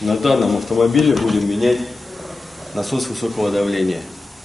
На данном автомобиле будем менять насос высокого давления,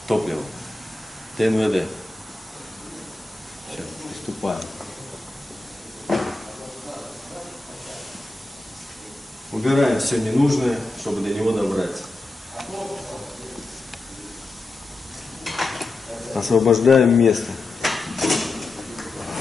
топливо, ТНВД. Все, приступаем. Убираем все ненужное, чтобы до него добраться. Освобождаем место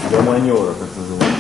для маневра, как называется.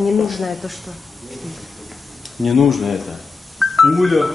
А не нужно это что? Не нужно это. Кулер.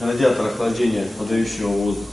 Радиатор охлаждения, подающего воздух.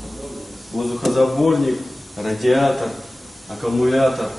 Воздухозаборник, радиатор, аккумулятор.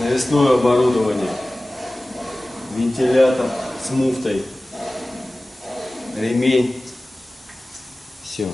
Навесное оборудование. Вентилятор с муфтой. Ремень. Все.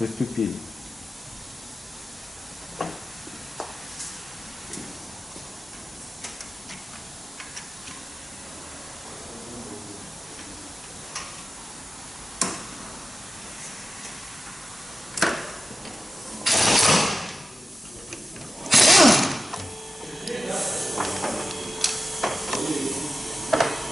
Приступили.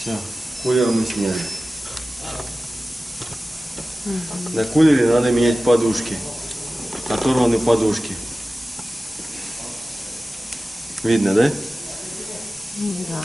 Все, кулер мы сняли. На кулере надо менять подушки. Оторваны подушки. Видно, да? Да.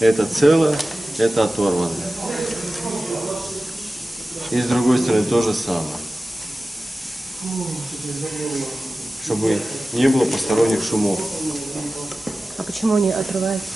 Это целое, это оторвано. И с другой стороны то же самое. Чтобы не было посторонних шумов. А почему они отрываются?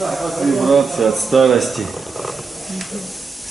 От вибрации, от старости.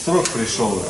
Срок пришел.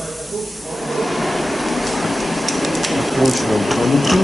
Откручиваем продукты.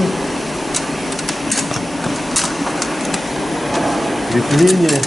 Крепление.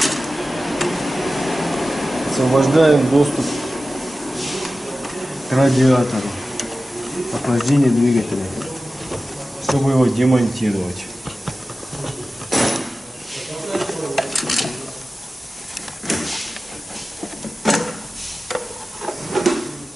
Освобождаем доступ к радиатору. Охлаждение двигателя. Чтобы его демонтировать.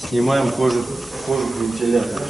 Снимаем кожу, кожу вентилятора.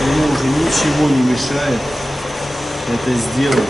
Ему уже ничего не мешает это сделать.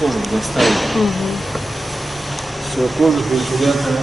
Кожу доставить. Все, кожух вентилятора.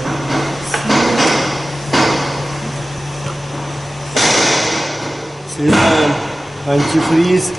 Снимаем антифриз.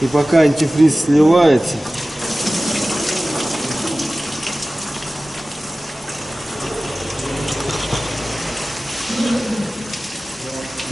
И пока антифриз сливается,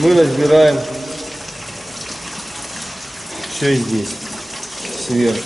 мы разбираем все здесь, сверху.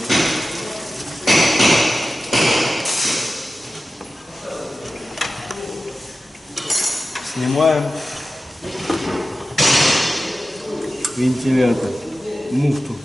Снимаем вентилятор, муфту.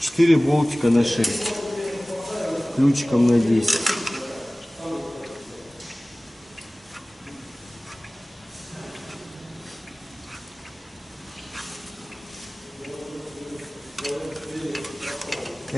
Четыре болтика на шесть. ключиком на 10.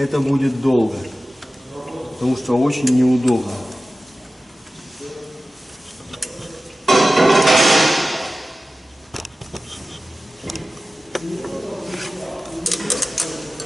Это будет долго, потому что очень неудобно.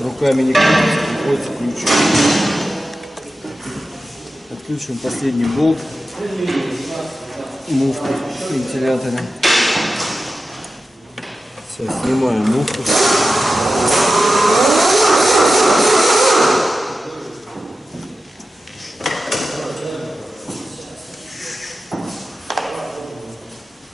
Руками не крутится, приходится ключом. Отключим последний болт муфты вентилятора. Все, снимаем муфту.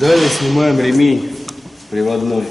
Далее снимаем ремень приводной.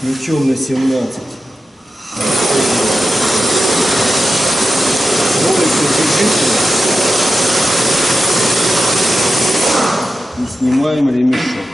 Ключом на 17. Полностью держите. И снимаем ремешок.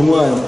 Снимаем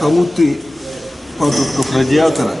хомуты патрубков радиатора.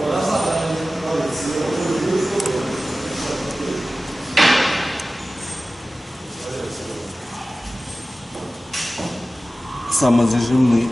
Самозажимные.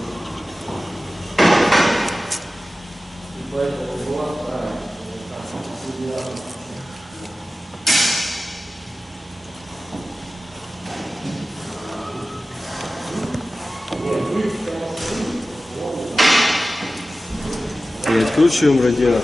И откручиваем радиатор.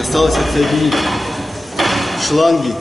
Осталось отсоединить шланги.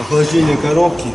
Охлаждение коробки.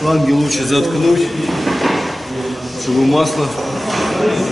Шланги лучше заткнуть чтобы масло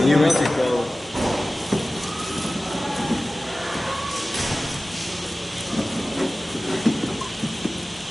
не вытекало.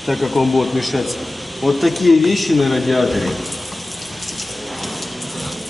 Так как он будет мешать. Вот такие вещи на радиаторе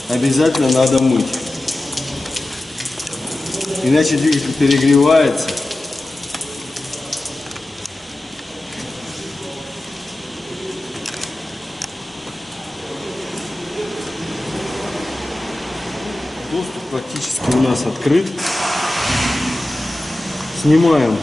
обязательно надо мыть. Иначе двигатель перегревается. Доступ практически у нас открыт. Снимаем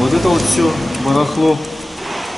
вот это вот все барахло,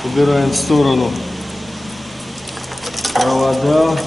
убираем в сторону. Провода.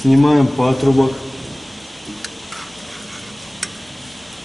Снимаем патрубок.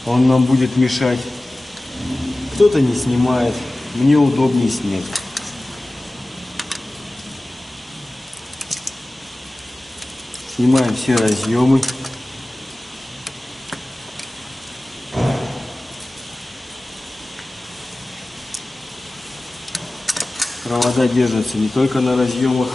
Он нам будет мешать. Кто-то не снимает. Мне удобнее снять. Снимаем все разъемы. Провода держатся не только на разъемах,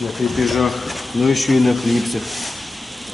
на крепежах, но еще и на клипсах.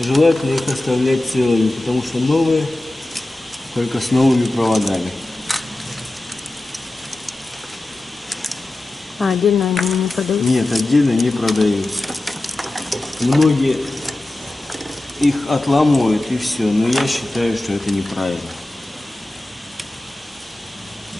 Желательно их оставлять целыми, потому что новые только с новыми проводами. А отдельно они не продаются? Нет, отдельно не продаются. Многие их отламывают и все, но я считаю, что это неправильно.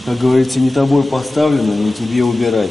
Как говорится, не тобой поставлено, не тебе убирать.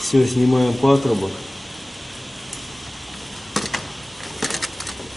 Все, снимаем патрубок.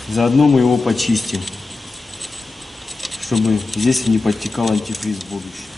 Заодно мы его почистим, чтобы здесь не подтекал антифриз в будущем.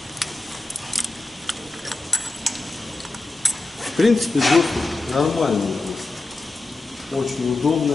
В принципе, доступ нормальный есть. Очень удобно.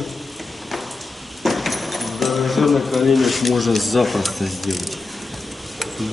Гараже на коленях можно запросто сделать.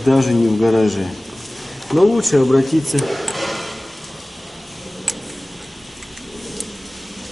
Даже не в гараже. Но лучше обратиться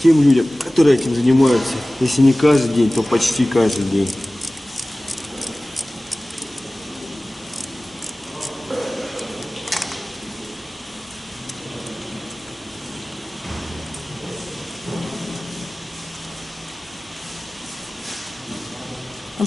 тем людям, которые этим занимаются, если не каждый день, то почти каждый день.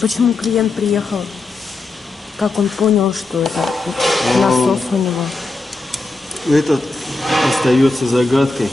Почему клиент приехал? Как он понял, что это насос у него? Этот остается загадкой.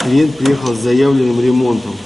Клиент приехал с заявленным ремонтом.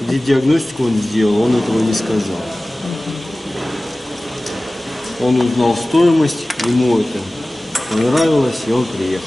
Где диагностику он сделал, он этого не сказал. Он узнал стоимость, ему это понравилось, и он приехал.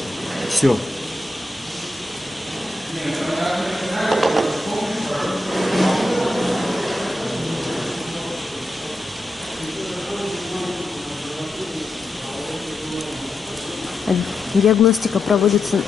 Все. А Диагностика проводится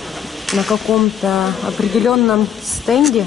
на каком-то определенном стенде?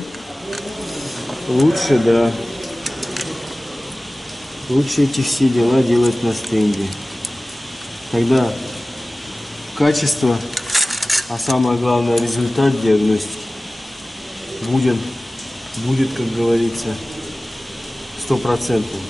Лучше, да. Лучше эти все дела делать на стенде. Тогда качество, а самое главное результат диагностики будет, будет как говорится, стопроцентным.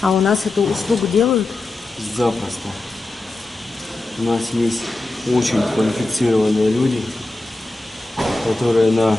А у нас эту услугу делают? Запросто. У нас есть очень квалифицированные люди, которые на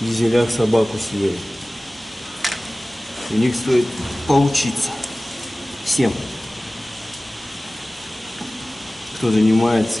дизелях собаку съели. У них стоит поучиться. Всем. Кто занимается.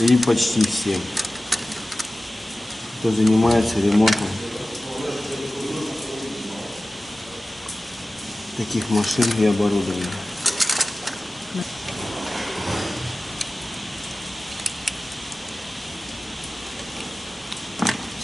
И почти всем. Кто занимается ремонтом таких машин и оборудования.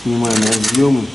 Снимаем разъемы.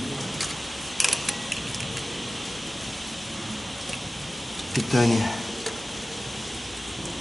Питание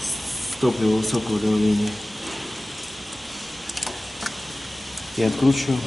с топлива высокого давления. И откручиваем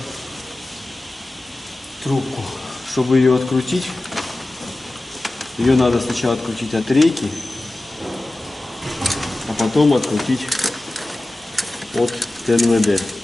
трубку. Чтобы ее открутить, ее надо сначала открутить от рейки, а потом открутить от ТНВД.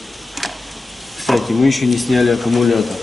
Кстати, мы еще не сняли аккумулятор.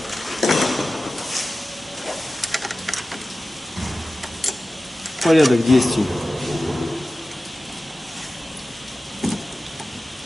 Порядок действий.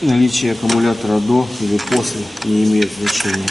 Наличие аккумулятора до или после не имеет значения.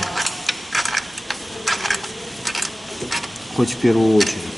Хоть в первую очередь.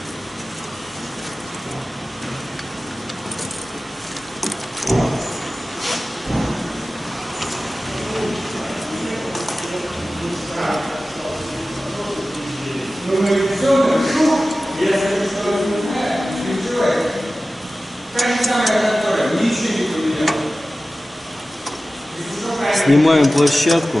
Снимаем площадку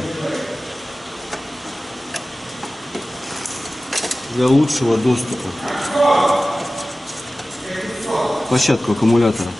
для лучшего доступа. Площадку аккумулятора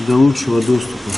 для лучшего доступа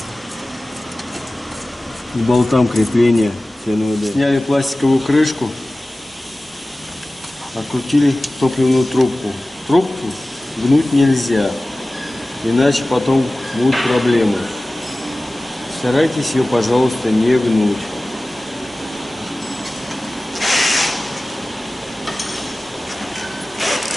к болтам крепления ТНВД. Сняли пластиковую крышку, открутили топливную трубку. Трубку гнуть нельзя, иначе потом будут проблемы. Старайтесь ее, пожалуйста, не гнуть.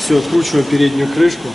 Все, откручиваем переднюю крышку.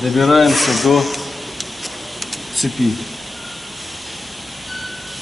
Добираемся до цепи.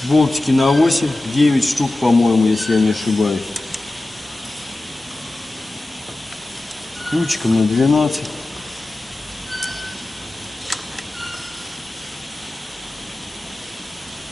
Болтики на 8, 9 штук, по-моему, если я не ошибаюсь. Ключиком на 12.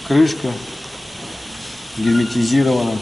Крышка герметизирована.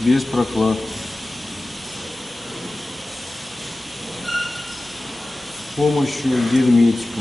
Без прокладки. С помощью герметика.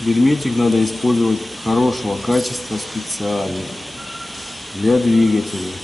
Герметик надо использовать хорошего качества специальный для двигателей.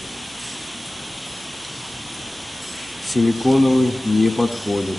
Силиконовый не подходит.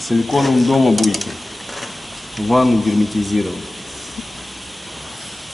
Силиконовым дома будете. ванну герметизировать.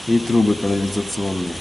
И трубы канализационные.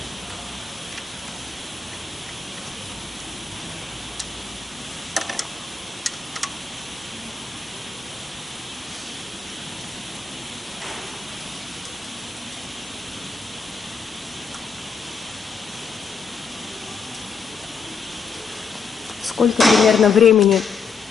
Сколько примерно времени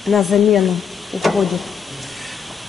на замену уходит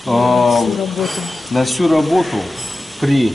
А, на всю работу? на всю работу при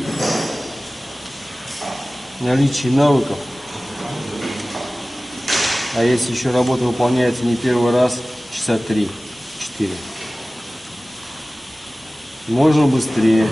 наличии навыков, а если еще работа выполняется не первый раз, часа три-четыре. Можно быстрее.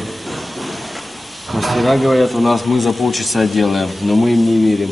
Мастера говорят, у нас мы за полчаса делаем, но мы им не верим.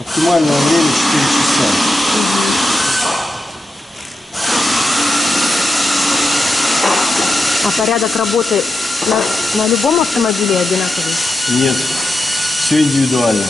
Оптимальное время 4 часа. А порядок работы на, на любом автомобиле одинаковый? Нет, все индивидуально.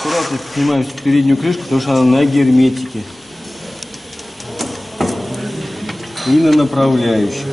Аккуратно поднимаем переднюю крышку, потому что она на герметике. И на направляющих.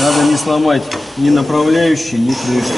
Надо не сломать ни направляющие, ни крышку.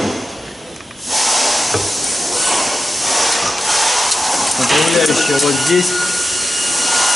Направляющая вот здесь,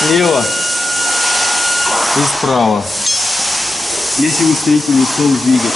слева и справа. Если вы стоите лицом к двигателю.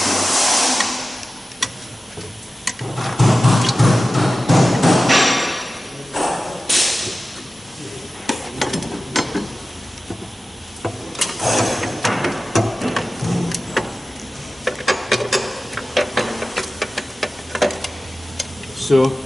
Все.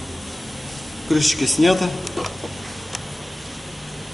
Крышечка снята.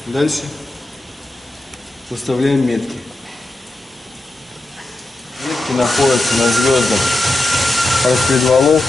Дальше выставляем метки. Находятся на звездах распредвалов.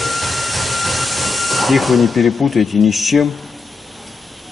Их вы не перепутаете ни с чем.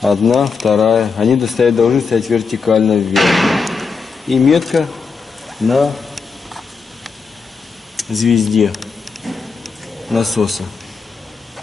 Одна, вторая. Они достоять, должны стоять вертикально вверх. И метка на звезде насоса.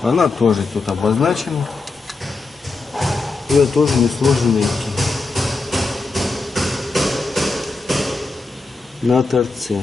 Она тоже тут обозначена. Ее тоже несложно найти. На торце.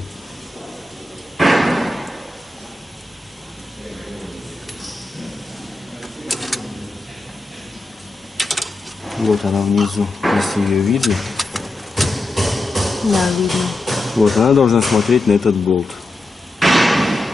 Вот она внизу, если ее видно. Да, видно. Вот, она должна смотреть на этот болт.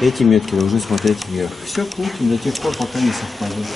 Эти метки должны смотреть вверх. Все крутим до тех пор, пока не совпадет.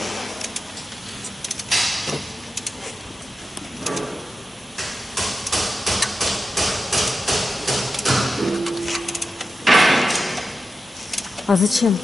А зачем?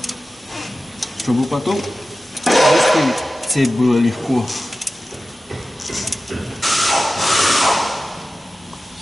Чтобы потом выставить цепь было легко.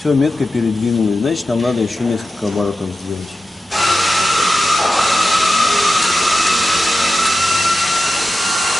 Все, метка передвинулась. Значит, нам надо еще несколько оборотов сделать.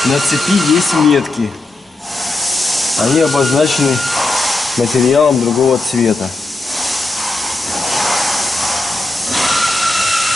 На цепи есть метки. Они обозначены материалом другого цвета.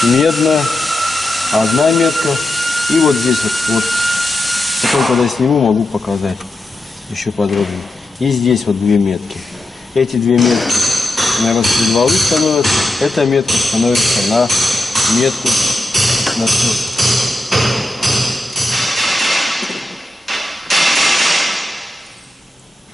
Медно, одна метка. И вот здесь вот, вот. Потом, когда сниму, могу показать еще подробнее. И здесь вот две метки. Эти две метки на распредвалы становятся. Эта метка становится на метку насоса.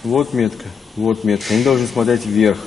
Вот метка, вот метка. Они должны смотреть вверх.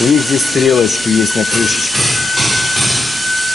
У них здесь стрелочки есть на крышечке.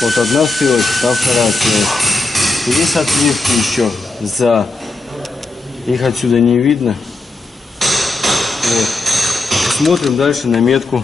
Вот одна стрелочка, там вторая стрелочка. И Здесь отметки еще за. Их отсюда не видно. Вот. Смотрим дальше на метку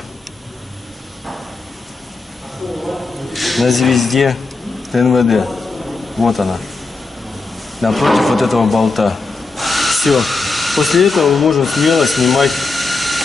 на звезде ТНВД. Вот она. Напротив вот этого болта. Все. После этого мы можем смело снимать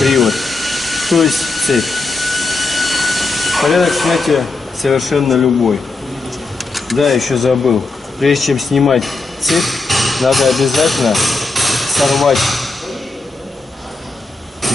привод. То есть цепь. Порядок снятия совершенно любой. Да, еще забыл. Прежде чем снимать цепь, надо обязательно сорвать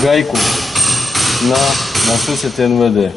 гайку на насосе ТНВД.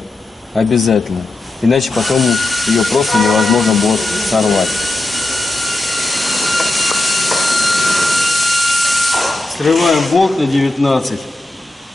Обязательно. Иначе потом ее просто невозможно будет сорвать. Срываем болт на 19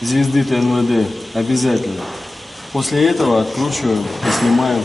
звезды ТНВД. Обязательно. После этого откручиваем и снимаем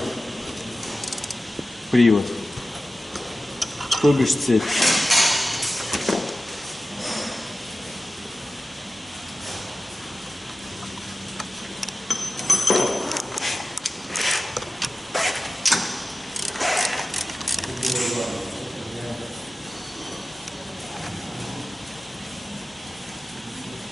привод. То бишь цепь.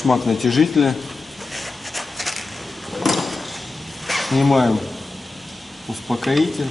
Башмак натяжителя. Снимаем успокоитель.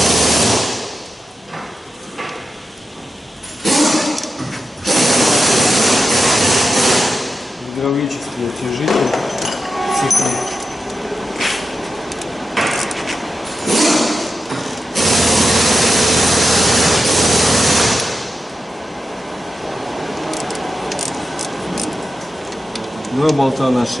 Болта на 6.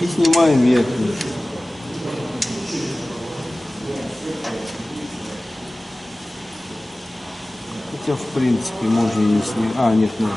И снимаем верхний. Хотя в принципе можно и не снимать. А, нет, надо.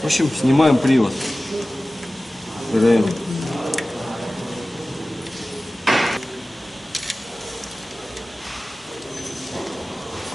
В общем, снимаем привод. РМ.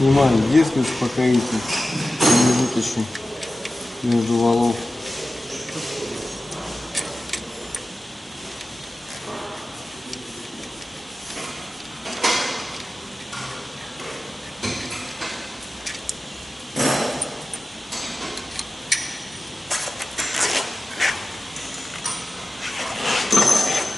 Снимаем детский успокоитель. Не вытащим между валов.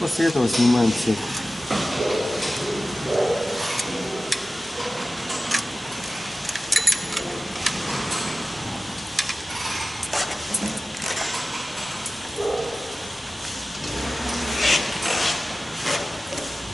После этого снимаем цепь.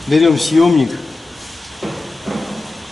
Берем съемник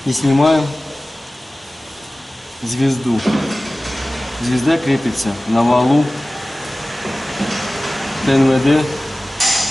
и снимаем звезду. Звезда крепится на валу ТНВД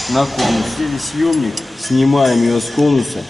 на конус. Сели съемник, снимаем ее с конуса,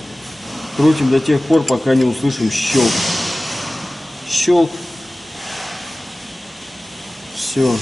крутим до тех пор, пока не услышим щелк. Щелк. Все.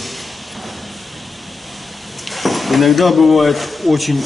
Иногда бывает очень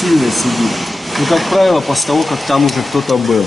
сильно сидит. Ну, как правило, после того, как там уже кто-то был.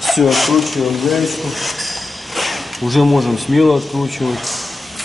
Все, откручиваем гаечку. Уже можем смело откручивать.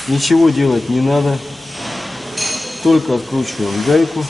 Ничего делать не надо. Только откручиваем гайку.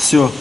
Все.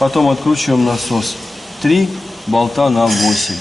Потом откручиваем насос. Три болта на 8.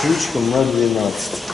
Ключиком на 12.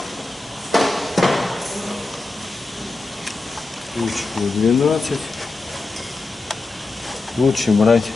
На 12. Лучше брать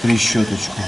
трещоточку.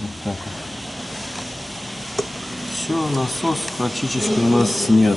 Вот так вот. Все, насос практически у нас снят.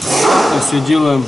Это все делаем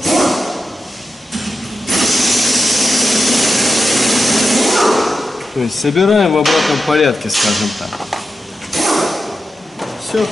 То есть собираем в обратном порядке, скажем так. Все.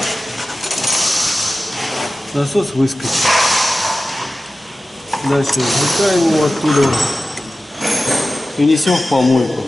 Насос выскочил. Дальше извлекаем его оттуда и несем в помойку.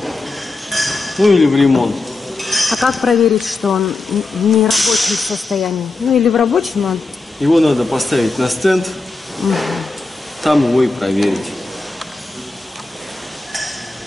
Ну или в ремонт. А как проверить, что он в нерабочем состоянии? Ну или в рабочем он? Его надо поставить на стенд, там его и проверить.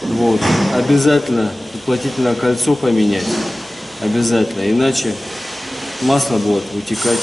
Вот. Обязательно уплотнительное кольцо поменять обязательно, иначе масло будет утекать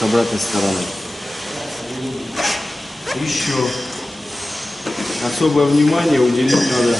с обратной стороны. Еще особое внимание уделить надо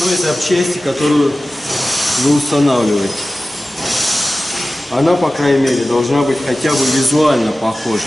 той запчасти, которую вы устанавливаете. Она, по крайней мере, должна быть хотя бы визуально похожа.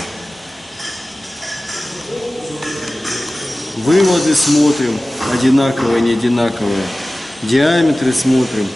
Выводы смотрим, одинаковые, не одинаковые. Диаметры смотрим,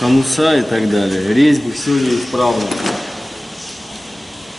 конуса и так далее. Резьбы все неисправно.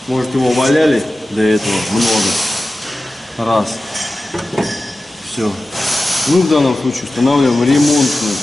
Может его валяли до этого много раз. Все. Мы в данном случае устанавливаем ремонтную.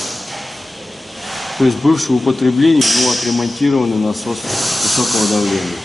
То есть бывший в употреблении, но отремонтированный насос высокого давления.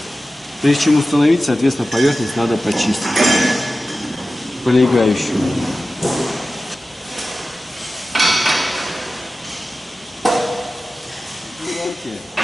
Прежде чем установить, соответственно, поверхность надо почистить. Полегающую.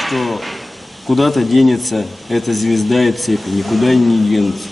Что куда-то денется эта звезда и цепи, никуда не денутся.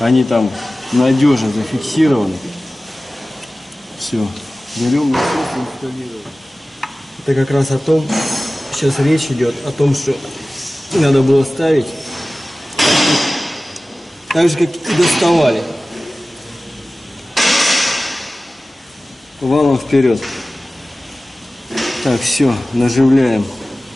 Они там надежно зафиксированы. Все. Берем насос и инсталлируем. Это как раз о том, сейчас речь идет о том, что надо было ставить так же, как и доставали. Валом вперед. Так, все, наживляем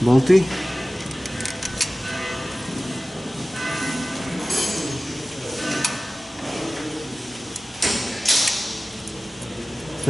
болты.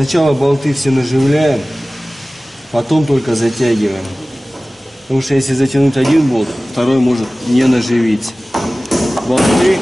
Сначала болты все наживляем, потом только затягиваем. Потому что если затянуть один болт, второй может не наживиться. Болты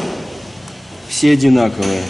все одинаковые.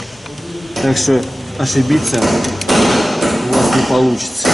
Так что ошибиться у вас не получится.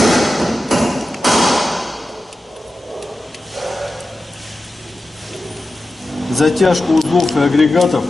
Затяжку узлов и агрегатов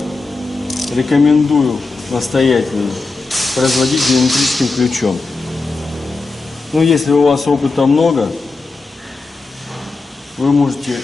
рекомендую настоятельно производить геометрическим ключом. Ну, если у вас опыта много, вы можете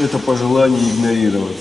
это пожелание игнорировать.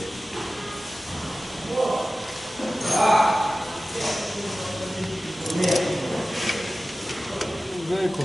Гайку.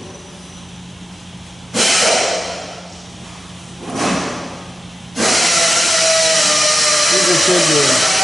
И затягиваем.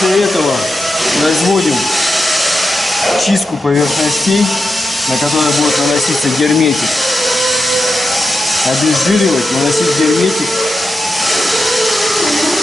После этого производим чистку поверхностей, на которые будет наноситься герметик. Обезжиривать, наносить герметик,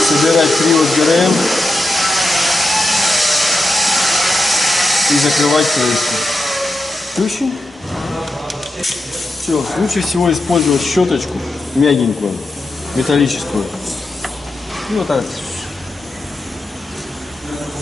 собирать привод ГРМ и закрывать крышку. Ключи. Все, лучше всего использовать щеточку мягенькую, металлическую. И вот так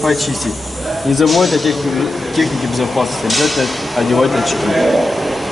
почистить. Не забывайте о технике, технике безопасности. Обязательно одевать очки.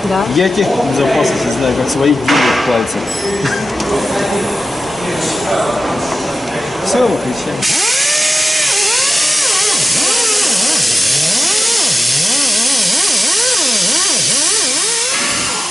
Да. Я технику безопасности знаю, как своих девять пальцев. Все, выключаем.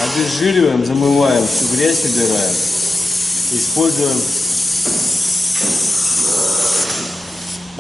Обезжириваем, замываем, всю грязь убираем. Используем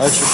очиститель.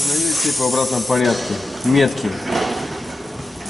Установили цепь в обратном порядке. Метки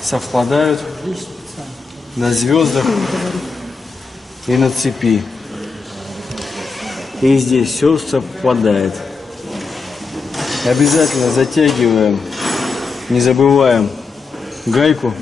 совпадают на звездах и на цепи. И здесь все совпадает. Обязательно затягиваем, не забываем гайку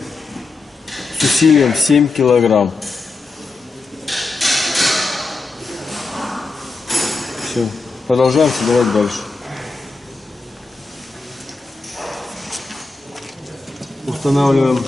с усилием 7 килограмм. Все, продолжаем собирать дальше. Устанавливаем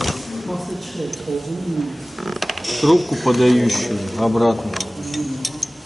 трубку подающую обратно.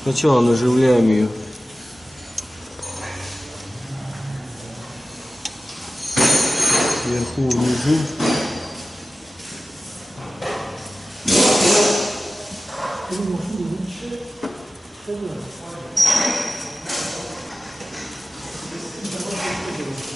Сначала наживляем ее. Вверху, внизу.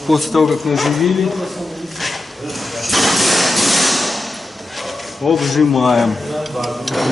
После того, как наживили, обжимаем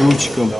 ключиком.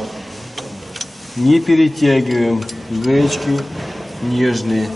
Не перетягиваем. Гаечки нежные.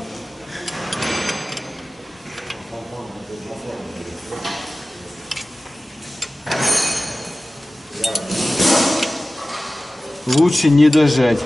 Лучше не дожать.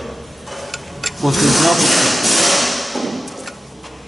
После запуска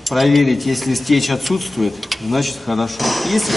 проверить, если стечь отсутствует, значит хорошо. Если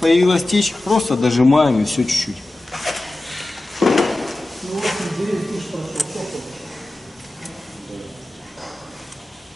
появилась течь, просто дожимаем и все чуть-чуть.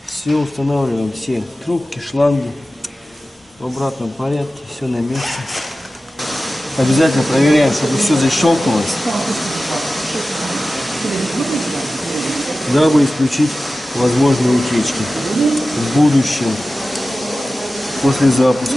Все устанавливаем, все трубки, шланги в обратном порядке, все на месте. Обязательно проверяем, чтобы все защелкнулось, дабы исключить возможные утечки в будущем, после запуска.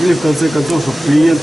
Или в конце концов, чтобы клиент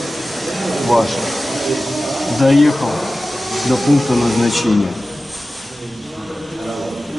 ваш доехал до пункта назначения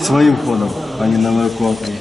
своим ходом, а не на эвакуаторе.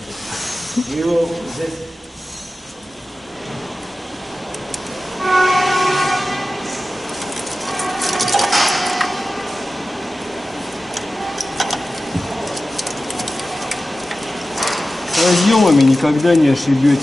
С разъемами никогда не ошибетесь.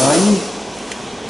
А они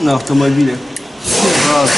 на автомобилях все разные.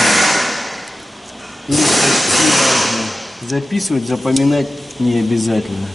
Записывать, запоминать не обязательно.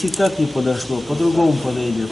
Если так не подошло, по-другому подойдет.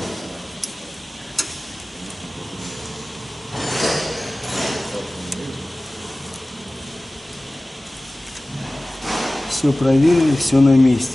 Все проверили, все на месте.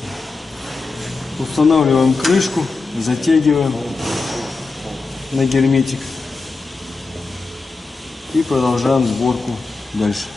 Устанавливаем крышку, затягиваем на герметик и продолжаем сборку дальше.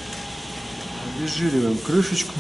Обезжириваем крышечку,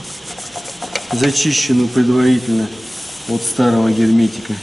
зачищенную предварительно от старого герметика.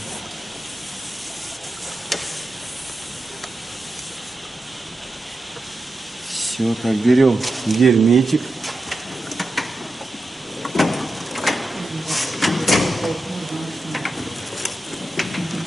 Все, так, берем герметик.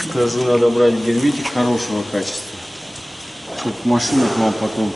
Скажу, надо брать герметик хорошего качества, чтобы машина к вам потом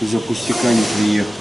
из-за пустяка не приехала.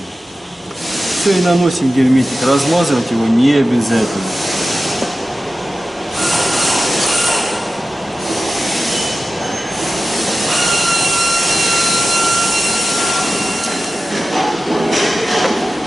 Все, и наносим герметик. Размазывать его не обязательно.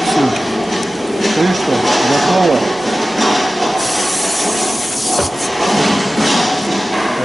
Все. Крышка готова.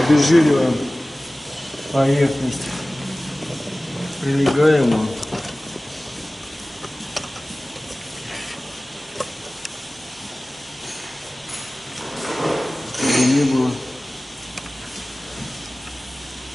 Обезжириваем поверхность прилегаемую. Чтобы не было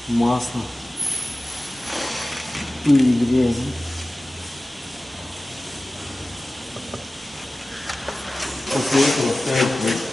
масла или грязи. После этого ставить крышку.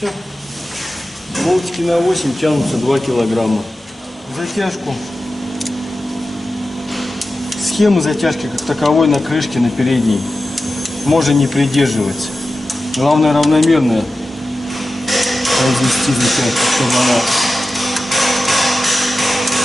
Все. Болтики на 8 тянутся 2 килограмма. Затяжку. Схемы затяжки как таковой на крышке на передней можно не придерживаться. Главное равномерно произвести затяжку, чтобы она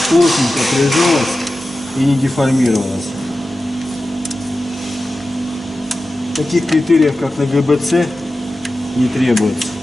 плотненько прижалась и не деформировалась. Таких критериев, как на ГБЦ, не требуется.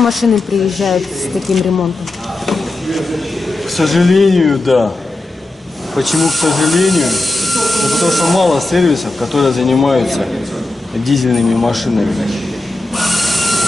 Машины приезжают с таким ремонтом? К сожалению, да. Почему к сожалению? Ну, потому что мало сервисов, которые занимаются дизельными машинами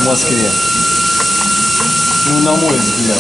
в Москве. Ну, на мой взгляд.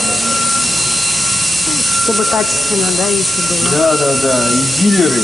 Чтобы качественно, да, если было. Да, да, да. И дилеры,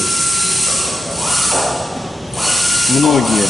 многие,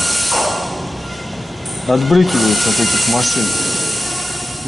отбрыкиваются от этих машин.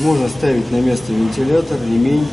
Можно ставить на место вентилятор, ремень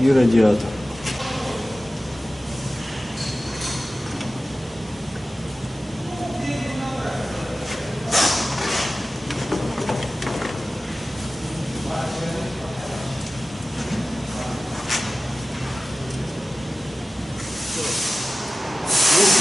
и радиатор.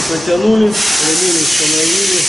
Протянули, ремень установили.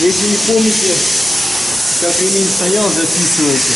Если не помните, как ремень стоял, записывайте.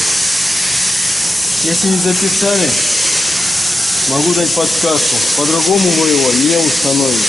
Если не записали, могу дать подсказку. По-другому вы его не установите.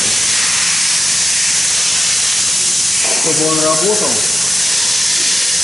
Чтобы он работал,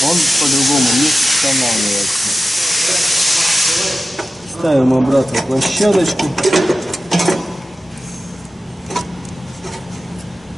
он по-другому не устанавливается. Ставим обратно площадочку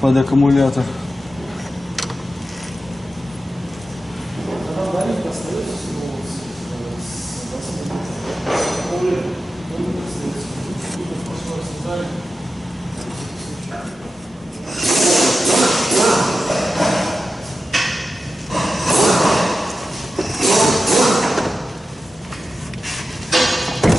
под аккумулятор.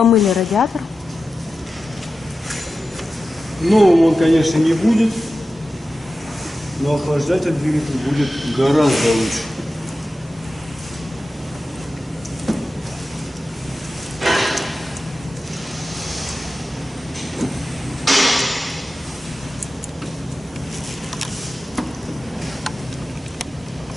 Помыли радиатор. Новым он, конечно, не будет, но охлаждатель двигатель будет гораздо лучше.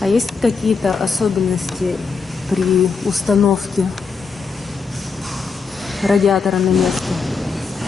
А есть какие-то особенности при установке радиатора на место?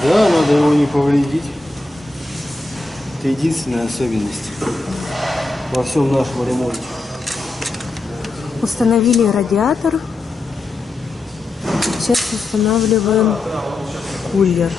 Да, надо его не повредить. Это единственная особенность во всем нашем ремонте. Установили радиатор. Сейчас устанавливаем кулер.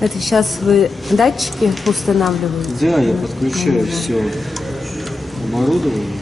Это сейчас вы датчики устанавливаете? Да, я подключаю все оборудование,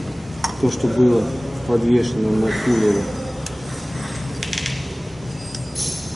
то, что было подвешено на кулере.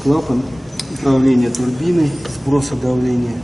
Клапан управления турбиной, сброса давления.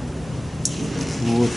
Вот.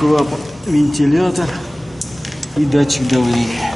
Клапан вентилятор и датчик давления.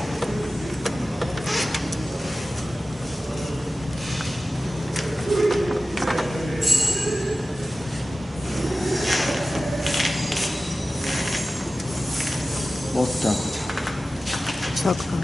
Вот так вот. Четко.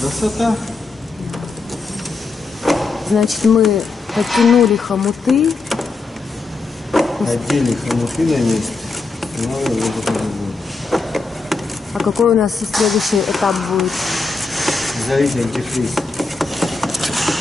Красота. Значит, мы подтянули хомуты. Отдельный хомуты на месте. По-другому. А какой у нас следующий этап будет? Залить антифриз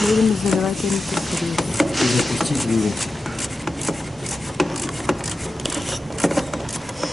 Будем заливать антифриз. и запустить двигатель.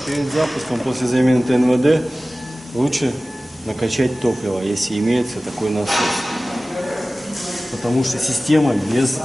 Перед запуском, после замены ТНВД, лучше накачать топливо, если имеется такой насос. Потому что система без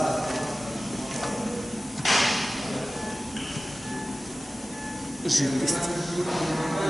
жидкости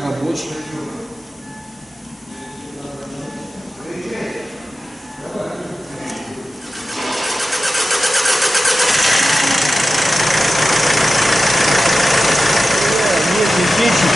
рабочая. Нет утечек.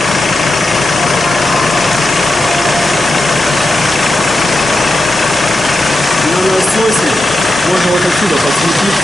На насосе можно вот отсюда подсветить.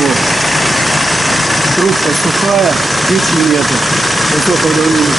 Вот. Трубка сухая, печи нету. Высокого давления.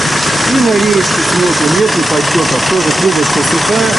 И на речке снизу нету подтеков. Тоже трубочка сухая.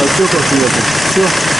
Подтеков нету. Все.